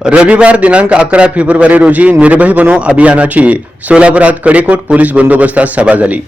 रविवार दिनांक अकरा फेब्रुवारी रोजी निर्भय बनो अभियानाची सोलापुरात कडेकोट पोलीस बंदोबस्तात सभा झाली.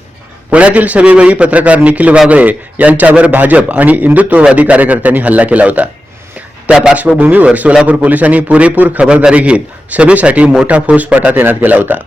पुण्यातील सभेवेळी पत्रकार निखिल वागळे यांच्यावर भाजप आणि हिंदुत्ववादी कार्यकर्त्यांनी हल्ला केला होता. त्या पार्श्वभूमीवर सोलापूर पोलिसांनी पुरेपूर खबरदारी घेत सभेसाठी मोठा फौजफाटा तैनात केला होता.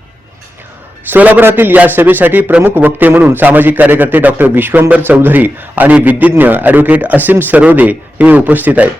सोलापुरातील या सभेसाठी प्रमुख वक्ते म्हणून सामाजिक कार्यकर्ते डॉक्टर विश्वंभर चौधरी आणि विधिज्ञ अॅडव्होकेट असीम सरोदे हे उपस्थित आहेत.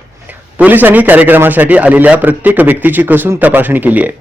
पोलिसांनी कार्यक्रमासाठी आलेल्या प्रत्येक व्यक्तीची कसून तपासणी केली आहे.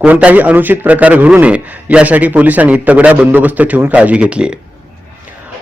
कोणताही अनुचित प्रकार घडू नये यासाठी पोलिसांनी तगडा बंदोबस्त ठेवून काळजी घेतली आहे.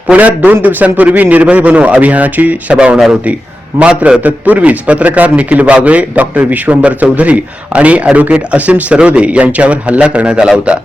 पुण्यात दोन दिवसांपूर्वी निर्भय बनो अभियानाची सभा होणार होती. मात्र तत्पूर्वीच पत्रकार निखिल वागळे डॉक्टर विश्वंभर चौधरी आणि अॅडव्होकेट असीम सरोदे यांच्यावर हल्ला करण्यात आला होता.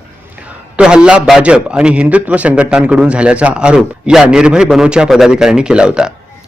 तो हल्ला भाजप आणि हिंदुत्व संघटनांकडून झाल्याचा आरोप या निर्भय बनोच्या पदाधिकाऱ्यांनी केला होता.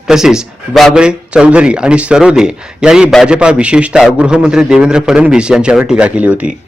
तसेच वागळे चौधरी आणि सरोदे यांनी भाजपा विशेषतः गृहमंत्री देवेंद्र फडणवीस यांच्यावर टीका केली होती.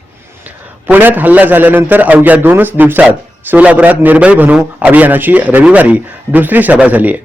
पुण्यात हल्ला झाल्यानंतर अवघ्या दोनच दिवसात सोलापुरात निर्भय बनू अभियानाची रविवारी दुसरी सभा झाली आहे.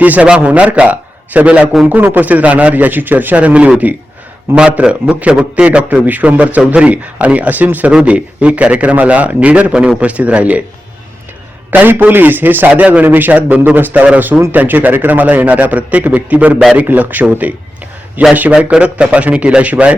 ती सभा होणार का? सभेला कोण कोण उपस्थित राहणार याची चर्चा रंगली होती. मात्र मुख्य वक्ते डॉक्टर विश्वंभर चौधरी आणि असीम सरोदे हे कार्यक्रमाला निडरपणे उपस्थित राहिले आहेत. काही पोलीस हे साध्या गणवेशात बंदोबस्तावर असून त्यांचे कार्यक्रमाला येणाऱ्या प्रत्येक व्यक्तीवर बारीक लक्ष होते. याशिवाय कडक तपासणी केल्याशिवाय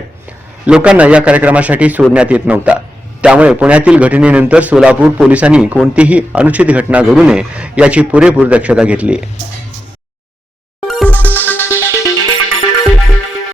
लोकांना या कार्यक्रमासाठी सोडण्यात येत नव्हता. त्यामुळे पुण्यातील घटनेनंतर सोलापूर पोलिसांनी कोणतीही अनुचित घटना घडू नये याची पुरेपूर दक्षता घेतली